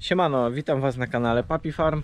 Siemano, witam Was na kanale Papi Farm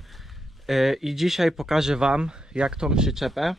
E, i dzisiaj pokażę Wam jak tą przyczepę.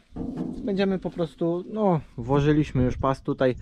Będziemy po prostu, no włożyliśmy już pas tutaj e,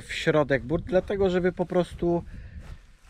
w środek burt, dlatego żeby po prostu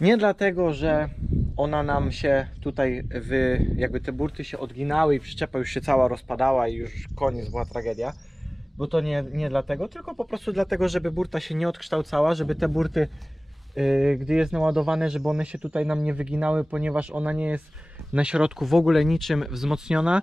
nie dlatego, że ona nam się tutaj wy, jakby te burty się odginały i przyczepa już się cała rozpadała i już koniec była tragedia bo to nie, nie dlatego, tylko po prostu dlatego, żeby burta się nie odkształcała, żeby te burty gdy jest naładowane, żeby one się tutaj nam nie wyginały, ponieważ ona nie jest na środku w ogóle niczym wzmocniona.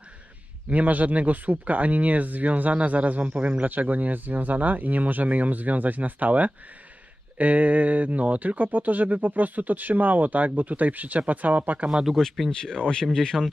Nie ma żadnego słupka, ani nie jest związana. Zaraz Wam powiem, dlaczego nie jest związana i nie możemy ją związać na stałe. Yy, no, tylko po to, żeby po prostu to trzymało, tak? Bo tutaj przyczepa cała paka ma długość 5,80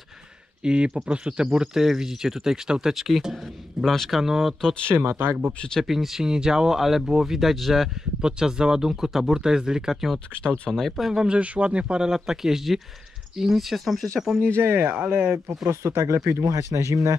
i po prostu te burty, widzicie tutaj kształteczki, blaszka, no to trzyma, tak? Bo przyczepie nic się nie działo, ale było widać, że podczas załadunku ta burta jest delikatnie odkształcona. I powiem Wam, że już ładnie parę lat tak jeździ i nic się z tą przyczepą nie dzieje, ale po prostu tak lepiej dmuchać na zimne.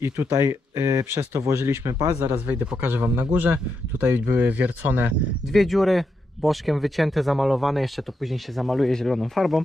I tutaj y, przez to włożyliśmy pas, zaraz wejdę, pokażę Wam na górze, tutaj były wiercone dwie dziury, bożkiem wycięte, zamalowane, jeszcze to później się zamaluje zieloną farbą,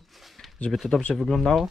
żeby to dobrze wyglądało.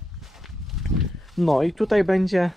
No i tutaj będzie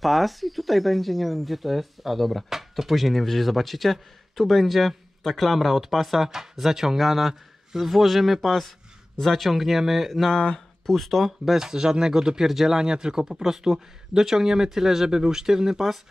pas i tutaj będzie, nie wiem gdzie to jest, a dobra, to później najwyżej zobaczycie. Tu będzie ta klamra od pasa zaciągana, włożymy pas, zaciągniemy na pusto, bez żadnego dopierdzielania, tylko po prostu dociągniemy tyle, żeby był sztywny pas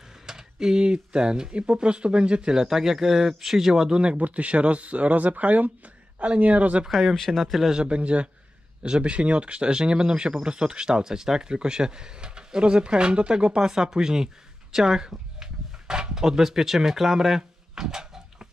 i ten, i po prostu będzie tyle. Tak jak e, przyjdzie ładunek, burty się roz, rozepchają, ale nie rozepchają się na tyle, że będzie żeby się nie odkształcać, że nie będą się po prostu odkształcać, tak? Tylko się rozepchają do tego pasa, później ciach, odbezpieczymy klamrę.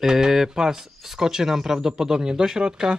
Yy, pas wskoczy nam prawdopodobnie do środka,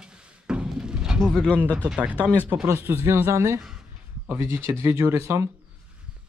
bo wygląda to tak. Tam jest po prostu związany. O, widzicie, dwie dziury są.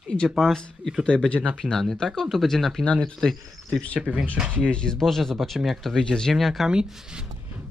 Idzie pas i tutaj będzie napinany, tak? On tu będzie napinany, tutaj w tej przyczepie większości jeździ zboże. Zobaczymy jak to wyjdzie z ziemniakami.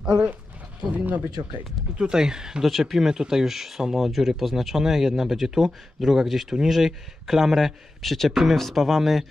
Ale powinno być ok. I tutaj doczepimy, tutaj już są o dziury poznaczone, jedna będzie tu, druga gdzieś tu niżej, klamrę przyczepimy, wspawamy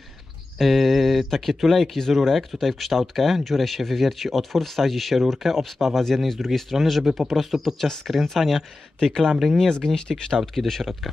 yy, takie tulejki z rurek tutaj w kształtkę, dziurę się wywierci otwór, wsadzi się rurkę, obspawa z jednej i z drugiej strony, żeby po prostu podczas skręcania tej klamry nie zgnieść tej kształtki do środka.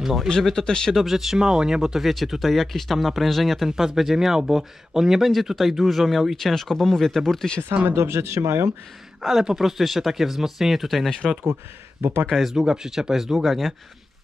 No i żeby to też się dobrze trzymało, nie? Bo to wiecie, tutaj jakieś tam naprężenia ten pas będzie miał, bo on nie będzie tutaj dużo miał i ciężko, bo mówię, te burty się same dobrze trzymają, ale po prostu jeszcze takie wzmocnienie tutaj na środku, bo paka jest długa, przyczepa jest długa, nie?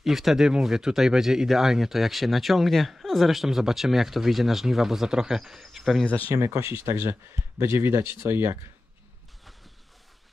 I wtedy mówię, tutaj będzie idealnie to jak się naciągnie, a zresztą zobaczymy jak to wyjdzie na żniwa, bo za trochę już pewnie zaczniemy kosić, także będzie widać co i jak.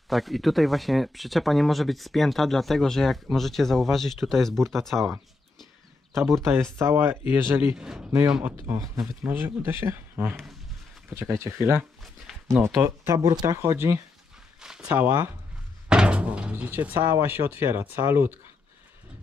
Tak, i tutaj właśnie przyczepa nie może być spięta, dlatego że jak możecie zauważyć, tutaj jest burta cała. Ta burta jest cała i jeżeli my ją od... O, nawet może uda się? O, poczekajcie chwilę. No, to ta burta chodzi cała. O, widzicie? Cała się otwiera, calutka.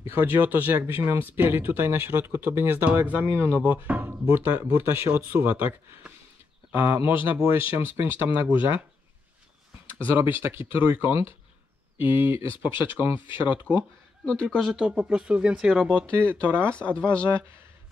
I chodzi o to, że jakbyśmy ją spieli tutaj na środku, to by nie zdało egzaminu, no bo burta, burta się odsuwa, tak? A można było jeszcze ją spiąć tam na górze, zrobić taki trójkąt i z poprzeczką w środku. No tylko, że to po prostu więcej roboty, to raz, a dwa, że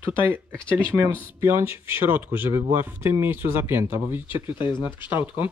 tutaj chcieliśmy ją spiąć w środku, żeby była w tym miejscu zapięta, bo widzicie, tutaj jest nad kształtką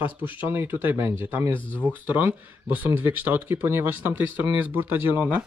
pas puszczony i tutaj będzie. Tam jest z dwóch stron, bo są dwie kształtki, ponieważ z tamtej strony jest burta dzielona,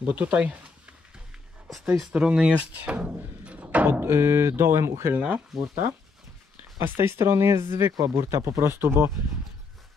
bo tutaj z tej strony jest od, yy, dołem uchylna burta, a z tej strony jest zwykła burta po prostu, bo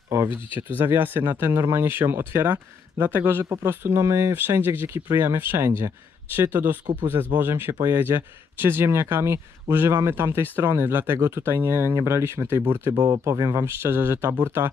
o widzicie tu zawiasy, na ten normalnie się ją otwiera, dlatego że po prostu no my wszędzie gdzie kiprujemy, wszędzie czy to do skupu ze zbożem się pojedzie, czy z ziemniakami, używamy tamtej strony, dlatego tutaj nie, nie braliśmy tej burty, bo powiem Wam szczerze, że ta burta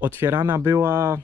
otwierana była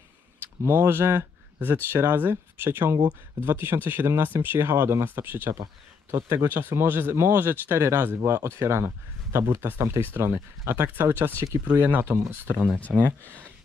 może ze trzy razy w przeciągu. W 2017 przyjechała do nas ta przyczepa. To od tego czasu może, może cztery razy była otwierana ta burta z tamtej strony. A tak cały czas się kipruje na tą stronę, co nie?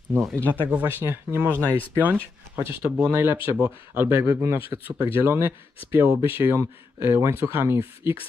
No i dlatego właśnie nie można jej spiąć, chociaż to było najlepsze, bo albo jakby był na przykład słupek dzielony, spięłoby się ją e, łańcuchami w X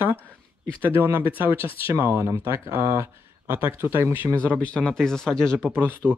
i wtedy ona by cały czas trzymała nam, tak? A, a tak tutaj musimy zrobić to na tej zasadzie, że po prostu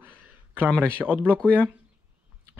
klamrę się odblokuje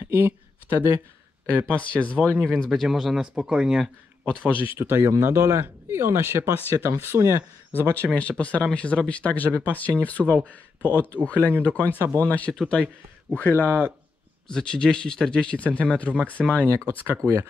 i wtedy e, pas się zwolni, więc będzie można na spokojnie otworzyć tutaj ją na dole i ona się, pas się tam wsunie. Zobaczymy, jeszcze postaramy się zrobić tak, żeby pas się nie wsuwał po uchyleniu do końca, bo ona się tutaj uchyla ze 30-40 cm maksymalnie jak odskakuje.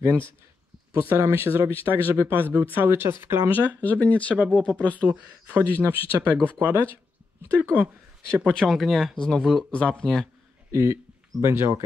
Więc postaramy się zrobić tak, żeby pas był cały czas w klamrze, żeby nie trzeba było po prostu wchodzić na przyczepę, go wkładać, tylko się pociągnie, znowu zapnie i będzie ok.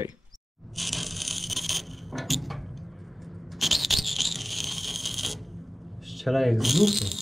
Strzela jak z lutu.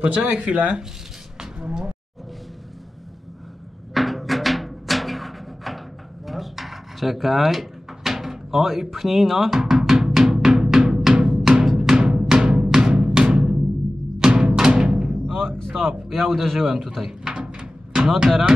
Poczekaj chwilę. Czekaj. O i pchnij no. O, stop. Ja uderzyłem tutaj. No teraz.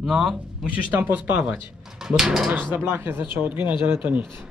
No, musisz tam pospawać. Bo tu też za blachę zaczął odginać, ale to nic.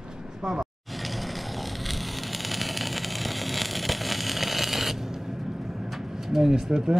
No i niestety.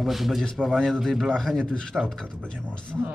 Słabe to będzie spawanie do tej blachy, nie, to jest kształtka, to będzie mocno. No,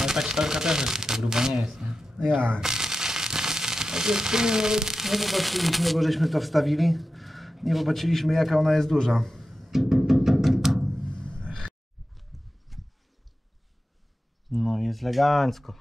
ale ta kształtka też jest taka gruba nie jest, nie? Jak? Otóż tu nie popatrzyliśmy, bo żeśmy to wstawili. Nie popatrzyliśmy jaka ona jest duża. No jest elegancko.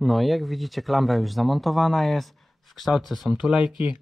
No i jak widzicie klamra już zamontowana jest. W kształtce są tulejki,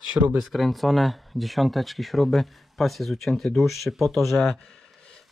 śruby skręcone, dziesiąteczki śruby. Pas jest ucięty dłuższy po to, że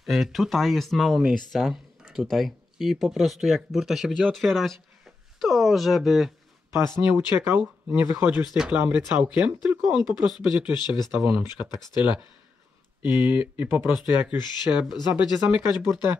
y, tutaj jest mało miejsca. Tutaj. I po prostu jak burta się będzie otwierać, to żeby pas nie uciekał, nie wychodził z tej klamry całkiem, tylko on po prostu będzie tu jeszcze wystawiony, na przykład tak z tyle. I, I po prostu jak już się za, będzie zamykać burtę,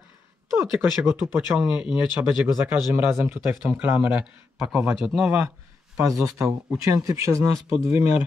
to tylko się go tu pociągnie i nie trzeba będzie go za każdym razem tutaj w tą klamrę pakować od nowa. Pas został ucięty przez nas pod wymiar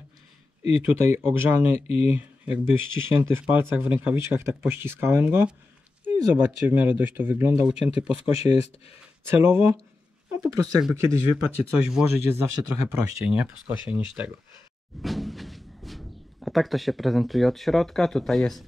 i tutaj ogrzany i jakby ściśnięty w palcach, w rękawiczkach, tak pościskałem go. I zobaczcie, w miarę dość to wygląda. Ucięty po skosie jest celowo, a po prostu jakby kiedyś wypadł coś włożyć jest zawsze trochę prościej, nie? Po skosie niż tego. A tak to się prezentuje od środka. Tutaj jest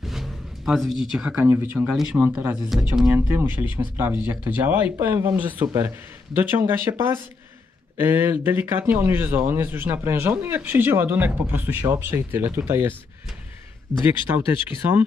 pas, widzicie, haka nie wyciągaliśmy, on teraz jest zaciągnięty. Musieliśmy sprawdzić jak to działa i powiem Wam, że super. Dociąga się pas, yy, delikatnie, on już jest, on jest już naprężony. Jak przyjdzie ładunek, po prostu się oprze i tyle. Tutaj jest dwie kształteczki są.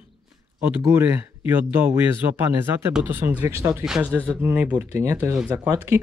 Od góry i od dołu jest złapane za te, bo to są dwie kształtki, każde jest od innej burty, nie? To jest od zakładki,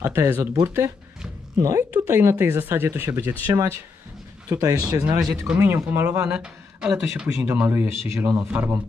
a ta jest od burty. No i tutaj na tej zasadzie to się będzie trzymać. Tutaj jeszcze jest na razie tylko minią pomalowane, ale to się później domaluje jeszcze zieloną farbą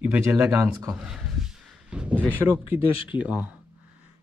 i będzie elegancko. Dwie śrubki, dyszki, o.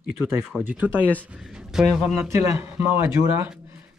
I tutaj wchodzi. Tutaj jest, powiem Wam, na tyle mała dziura,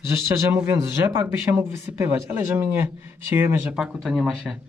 że szczerze mówiąc rzepak by się mógł wysypywać, ale że my nie siejemy rzepaku, to nie ma się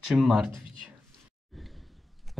czym martwić.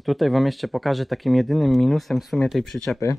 Tutaj Wam jeszcze pokażę takim jedynym minusem w sumie tej przyczepy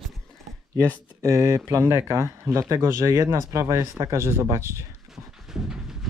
jest yy, dlatego że jedna sprawa jest taka, że zobaczcie.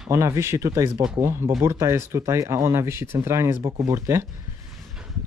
Ona wisi tutaj z boku, bo burta jest tutaj, a ona wisi centralnie z boku burty.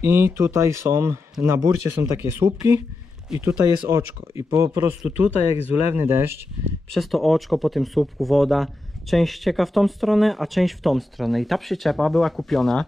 I tutaj są, na burcie są takie słupki i tutaj jest oczko. I po prostu tutaj jak jest ulewny deszcz, przez to oczko po tym słupku woda, część ścieka w tą stronę, a część w tą stronę. I ta przyczepa była kupiona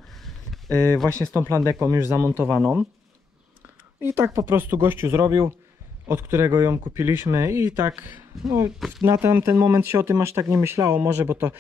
yy, właśnie z tą plandeką już zamontowaną. I tak po prostu gościu zrobił, od którego ją kupiliśmy i tak no, na ten, ten moment się o tym aż tak nie myślało, może bo to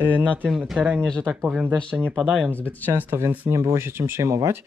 y, na tym terenie, że tak powiem, deszcze nie padają zbyt często, więc nie było się czym przejmować.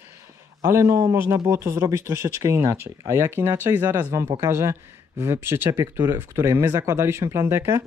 Ale no, można było to zrobić troszeczkę inaczej. A jak inaczej, zaraz Wam pokażę w przyczepie, który, w której my zakładaliśmy plandekę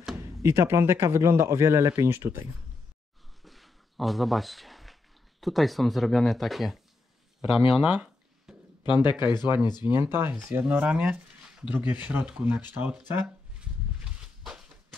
i ta plandeka wygląda o wiele lepiej niż tutaj. O, zobaczcie. Tutaj są zrobione takie ramiona. Plandeka jest ładnie zwinięta, jest jedno ramię, drugie w środku na kształtce.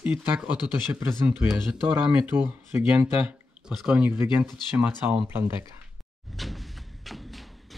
I tak oto to się prezentuje, że to ramię tu wygięte, płaskownik wygięty trzyma całą plandekę.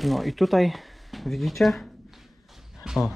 No i tutaj widzicie? O,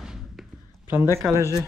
plandeka leży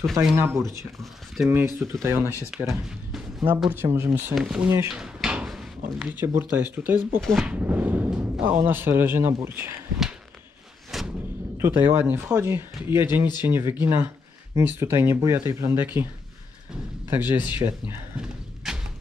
tutaj na burcie. W tym miejscu tutaj ona się spiera. Na burcie możemy sobie unieść. O, widzicie, burta jest tutaj z boku, a ona sobie leży na burcie. Tutaj ładnie wchodzi, jedzie, nic się nie wygina, nic tutaj nie buja tej plandeki, także jest świetnie.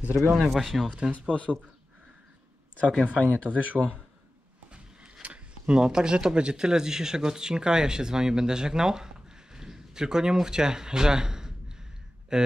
Zrobione właśnie w ten sposób. Całkiem fajnie to wyszło. No, także to będzie tyle z dzisiejszego odcinka. Ja się z Wami będę żegnał. Tylko nie mówcie, że yy,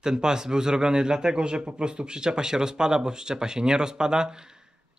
ten pas był zrobiony dlatego, że po prostu przyczepa się rozpada, bo przyczepa się nie rozpada.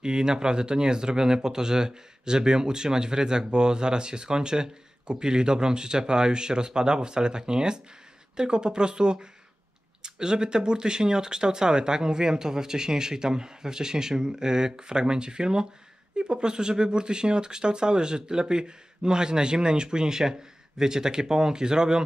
I naprawdę to nie jest zrobione po to, że, żeby ją utrzymać w rydzach, bo zaraz się skończy. Kupili dobrą przyczepę, a już się rozpada, bo wcale tak nie jest. Tylko po prostu, żeby te burty się nie odkształcały, tak? Mówiłem to we wcześniejszej tam, we wcześniejszym yy, fragmencie filmu. I po prostu, żeby burty się nie odkształcały, że lepiej dmuchać na zimne niż później się, wiecie, takie połąki zrobią.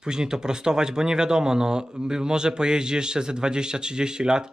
Później to prostować, bo nie wiadomo, no, może pojeździ jeszcze ze 20-30 lat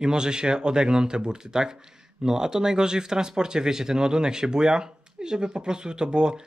i może się odegną te burty, tak? No, a to najgorzej w transporcie, wiecie, ten ładunek się buja i żeby po prostu to było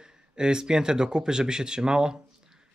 y, spięte do kupy, żeby się trzymało.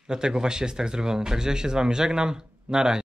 Dlatego właśnie jest tak zrobione. Także ja się z Wami żegnam. Na razie.